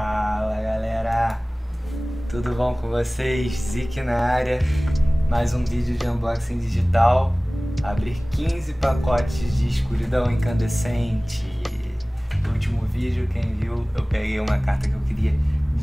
Fala galera, tudo bom com vocês? Zik na área, mais um vídeo de unboxing digital. Abrir 15 pacotes de escuridão incandescente. No último vídeo, quem viu, eu peguei uma carta que eu queria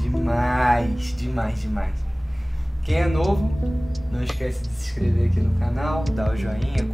demais, demais, demais. Quem é novo, não esquece de se inscrever aqui no canal, dar o joinha,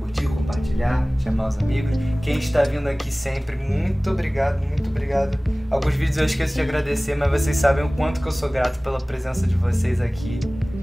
compartilhar, chamar os amigos. Quem está vindo aqui sempre, muito obrigado, muito obrigado. Alguns vídeos eu esqueço de agradecer, mas vocês sabem o quanto que eu sou grato pela presença de vocês aqui.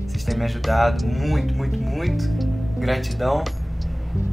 Vocês têm me ajudado muito, muito, muito. Gratidão.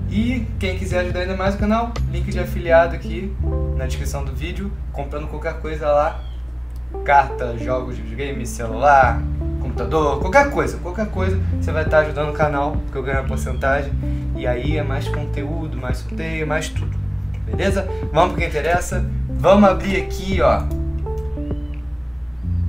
E quem quiser ajudar ainda mais o canal, link de afiliado aqui na descrição do vídeo, comprando qualquer coisa lá, carta, jogos de videogame, celular, computador, qualquer coisa, qualquer coisa, você vai estar ajudando o canal, porque eu ganho a porcentagem. E aí é mais conteúdo, mais sorteio, mais tudo. Beleza? Vamos pro que interessa. Vamos abrir aqui, ó.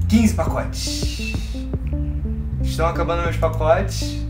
15 pacotes. Estão acabando meus pacotes,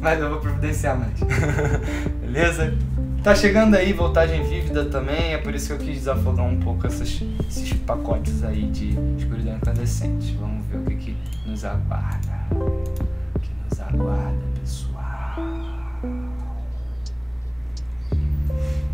mas eu vou providenciar mais. Beleza? Tá chegando aí voltagem vívida também, é por isso que eu quis desafogar um pouco essas, esses pacotes aí de escuridão incandescente. Vamos ver o que, que nos aguarda. O que nos aguarda, pessoal.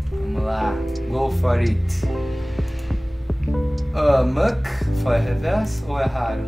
Vamos lá, go for it. Uh, Muck, foi reverso ou é raro?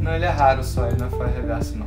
Não, ele é raro só, ele não foi reverso não.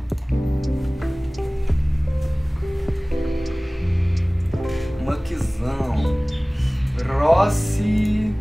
Rossi.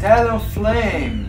Talonflame.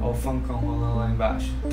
Olha o funkão rolando lá embaixo.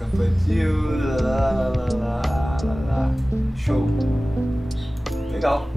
Campantil. Lá, lá, lá, lá, lá, lá. Show. Legal.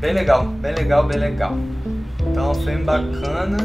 Bem legal, bem legal, bem legal. Então, flame bacana.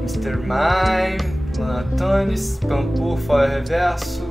Mr. Mime. Lanatones. Pampur, foil reverso.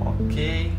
Ok.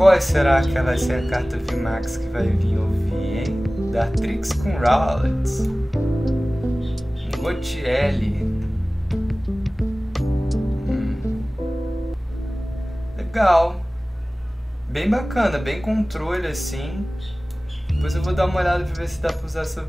Qual será que vai ser a carta VMAX que vai vir ouvir, hein? Dartrix com Rowlet. Gotielli. Hum. Legal. Bem bacana, bem controle assim. Depois eu vou dar uma olhada pra ver se dá pra usar essa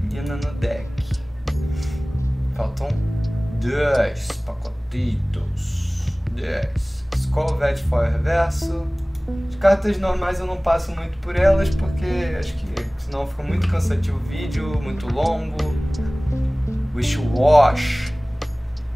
mina no deck. Faltam 10 pacotitos. 10. Skullvet Foil Reverso. As cartas normais eu não passo muito por elas porque acho que senão fica muito cansativo o vídeo, muito longo. Wish Wash.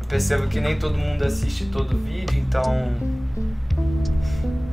Eu percebo que nem todo mundo assiste todo o vídeo, então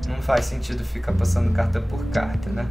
não faz sentido ficar passando carta por carta, né?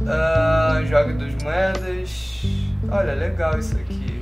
Uh, jogue duas moedas. Olha, legal isso aqui.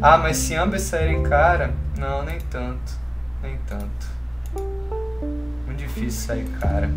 Ah, mas se ambas saírem cara, não, nem tanto. Nem tanto. Difícil sair cara.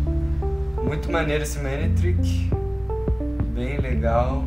Muito maneiro esse Money Trick. Bem legal.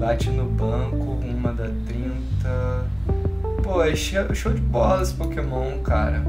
Bate no banco, uma da 30. Pô, é show de bola esse Pokémon, cara.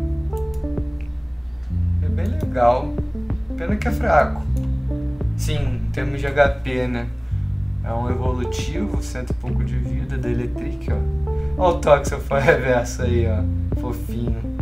É bem legal. Pena que é fraco. Sim, em termos de HP, né? É um evolutivo, cento e pouco de vida da Electric, ó. Olha o Toxify reverso aí, ó. Fofinho.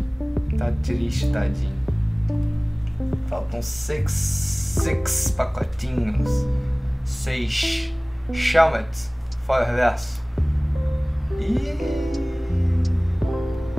Tá triste, tadinho. Faltam seis, seis pacotinhos. Seis. Shelmet. Foil reverso. E...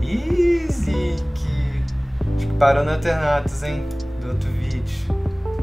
Easy. Que... Que parou no Alternatus, hein? Do outro vídeo.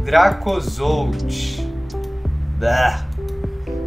Dracozolt. Bah.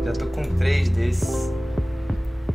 Já tô com três desses.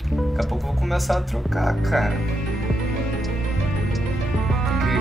Daqui a pouco eu vou começar a trocar, cara.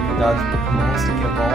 Cuidado com Pokémon, isso aqui é bom.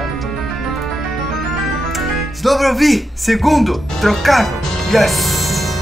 Ouvir! Segundo! Trocável! Yes!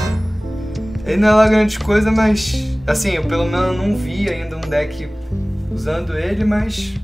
Ele não é lá grande coisa, mas... Assim, eu pelo menos não vi ainda um deck usando ele, mas...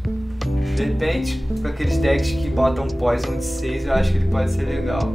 De repente, com aqueles decks que botam Poison de 6, eu acho que ele pode ser legal.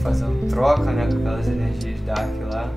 Fazendo troca, né, com aquelas energias Dark lá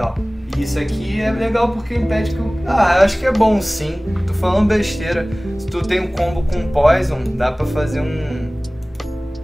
legal. E isso aqui é legal porque impede que eu... Ah, eu acho que é bom sim. Tô falando besteira. Tu tem um combo com Poison, dá pra fazer um...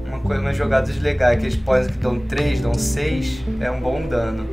Uma coisa, umas jogadas legais. Aqueles Poison que dão 3, dão 6, é um bom dano.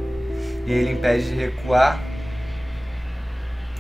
E ele impede de recuar.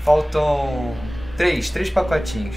Faltam 3, 3 pacotinhos.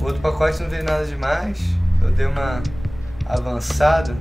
O outro pacote não veio nada demais. Eu dei uma avançado,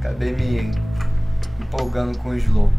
acabei me empolgando com o slow.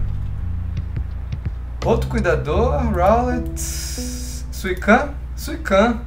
Outro cuidador, Rowlet, Suican, Suican.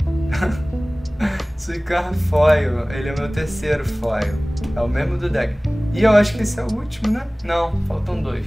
Suican foil, ele é meu terceiro foil. É o mesmo do deck. E eu acho que esse é o último, né? Não, faltam dois.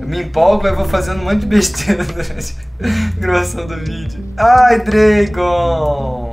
Eu me empolgo e vou fazendo um monte de besteira durante a gravação do vídeo. Ai, Dragon!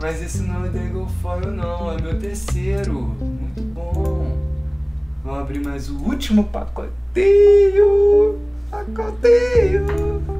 Mas esse não é Dragon Foil não, é meu terceiro. Muito bom. Vamos abrir mais o último pacotinho. Pacotinho.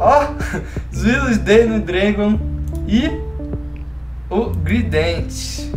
Ó, Zwillus no Dragon e o Grident.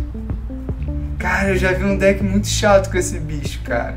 Cara, eu já vi um deck muito chato com esse bicho, cara.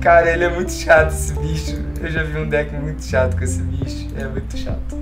Cara, ele é muito chato esse bicho. Eu já vi um deck muito chato com esse bicho. É muito chato.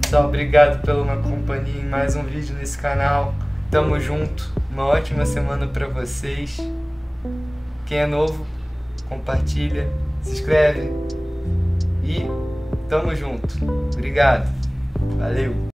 Pessoal, obrigado pela companhia em mais um vídeo nesse canal. Tamo junto. Uma ótima semana para vocês. Quem é novo, compartilha, se inscreve e tamo junto. Obrigado. Valeu.